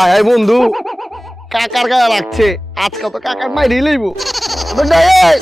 আয় আয় বন্ধু। কাকার গায়ে লাগছে। আজকে তো কাকার মাইরি লইব। বেটা এই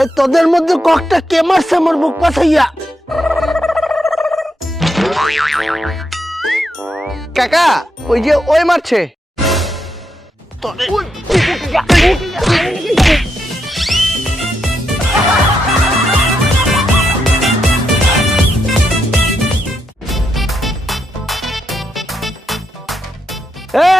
এই তোদের মধ্যে ককটা কে মারছে আমার বুক পাছাইয়া কাকা, ওই যে ওই মারছে। এই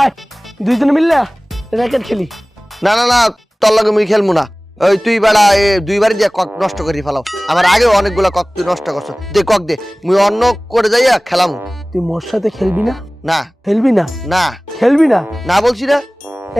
আয় দুইজনে মিললে র্যাকেট খেলি। না না না তোর লগে মুই খেলব না। ওই তুই বেড়া এ দুইবার যে কক নষ্ট করি ফেলাও। আমার আগে অনেকগুলা কক তুই নষ্ট করছ। দে কক দে মুই অন্য করে যাইয়া খেলাম। তুই মোর সাথে খেলবি না? না। খেলবি না? না। খেলবি না? না বলছি না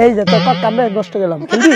এই যে তোর কক কামড়ে নষ্ট গেলাম। খেলবি?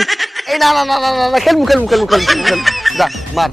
এই না না না না না, খেলব খেলব খেলব, খেলব যা মার।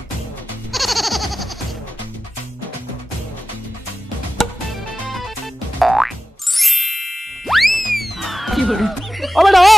ও বেটা ওই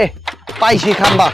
এ পাইছি খাম্বা।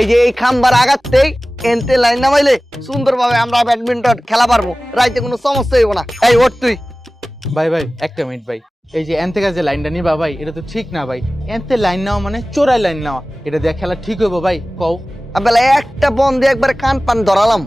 এই যে এই খাম্বার আঘাততেই এনতে লাইন নামাইলে সুন্দরভাবে আমরা ব্যাডমিন্টন খেলা পারব। রাইতে কোনো সমস্যা হইব না। এই ওঠ তুই। ভাই ভাই একটা মিনিট ভাই। এই যে এন থেকে যে লাইনটা নিবা ভাই এটা তো ঠিক না ভাই। এনতে লাইন নেওয়া মানে চোরাই লাইন নেওয়া। এটা দিয়ে খেলা ঠিক হইব ভাই কও। আবেলা একটা বন দিয়ে একবার কান পান ধরালাম।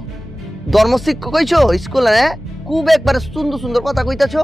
ধর্ম শিক্ষক কইছো, স্কুলে খুব একবারে সুন্দর সুন্দর কথা কইতাছো।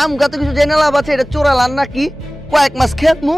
আম গাতে কিছু জেনে লাভ আছে, এটা চোরালান নাকি? কয়েক মাস খেতমু,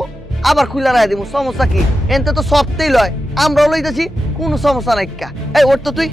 আবার খুলে রায় দিমু। সমস্যা কি? এনতে তো সবতেই লয়। আমরাও লইতেছি, কোনো সমস্যা নাই কা। এই ওর তো তুই।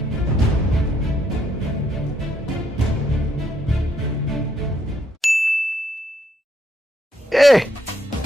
এ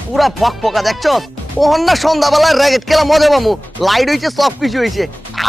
পুরা ফক ফকা দেখছস? ওহন না সন্ধ্যাবেলায় র্যাকেট খেলা মজা পামু। লাইট হইছে সব কিছু হইছে।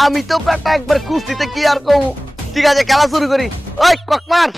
আমি তো পেটা একবার খুশিতে কি আর কমু। ঠিক আছে খেলা শুরু করি। ওই ককমার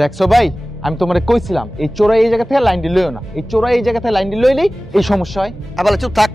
দেখছ ভাই আমি তোমারে কইছিলাম এই চোরাই এই জায়গা থেকে লাইনটি লইও না। এই চোরাই এই জায়গা থেকে লাইনটি লইলেই এই সমস্যা হয়। আবার চুপ থাক।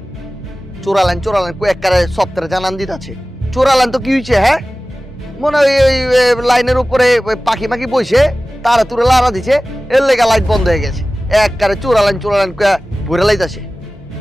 চোরালান চোরালান কয়েক কারে সপ্তাহে জানান দিতে আছে। চোরা লাইন তো কি হয়েছে হ্যাঁ? মনে হয় ওই লাইনের উপরে পাখি মাখি বসে তারা তুলে লাড়া দিছে এর লেগা লাইট বন্ধ হয়ে গেছে। এক কারে চোরালান চোরালান কয়ে ভরে লাইতাছে।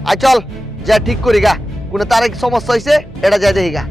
আয় চল যা ঠিক করি গা। কোনো তার সমস্যা হয়েছে এটা যা দেখি গা।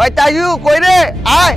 ওই তাইউ কই রে? আয়।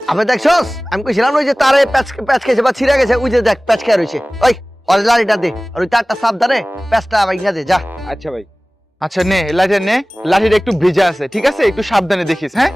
আমি দেখছস? আমি কইছিলাম ওই যে তারে প্যাচ প্যাচ খেয়েছে বা ছিঁড়ে গেছে ওই যে দেখ প্যাচ খেয়ে রয়েছে ওই ওর লাড়িটা দে। আর ওই তারটা সাবধানে প্যাচটা ভাঙিয়া দে যা। আচ্ছা ভাই। আচ্ছা নে লাঠিটা নে। লাঠিটা একটু ভেজা আছে ঠিক আছে? একটু সাবধানে দেখিস হ্যাঁ?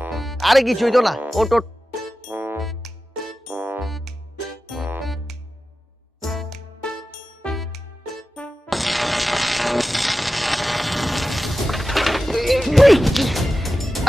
আরে কিছুই তো না। ওট ওট।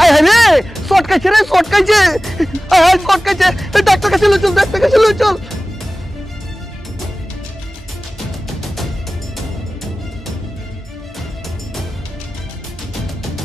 আয় রে রে আয় ডাক্তার কাছে লই চল ডাক্তার কাছে লই চল।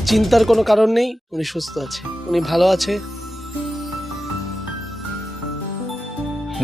চিন্তার কোনো কারণ নেই উনি সুস্থ আছে উনি ভালো আছে।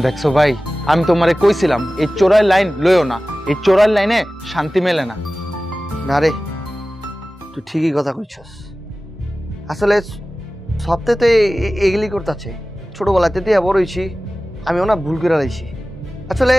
দেখছ ভাই আমি তোমারে কইছিলাম এই চোরাই লাইন লইও না এই চোরাই লাইনে শান্তি মেলে না। না রে তুই ঠিকই কথা কইছস। আসলে সপ্তাহে তো এগুলি করতেছে ছোটবেলাতে দিয়ে বড় হয়েছি আমিও না ভুল করে রয়েছি আসলে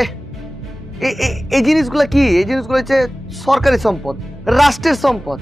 এই জিনিসগুলো কি? এই জিনিসগুলো হচ্ছে সরকারি সম্পদ, রাষ্ট্রের সম্পদ।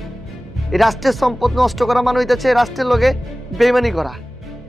এই রাষ্ট্রের সম্পদ নষ্ট করা মানে হইতেছে রাষ্ট্রের লগে বেইমানি করা।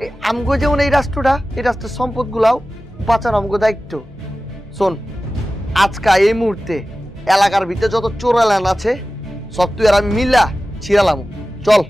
এই আমগো যেমন এই রাষ্ট্রটা, এই রাষ্ট্রের সম্পদগুলাও বাঁচানো আমগো দায়িত্ব। শোন, আজকা এই মুহূর্তে এলাকার ভিতরে যত চোরালান আছে, সব তুই আর আমি মিলা ছিড়ালাম। চল।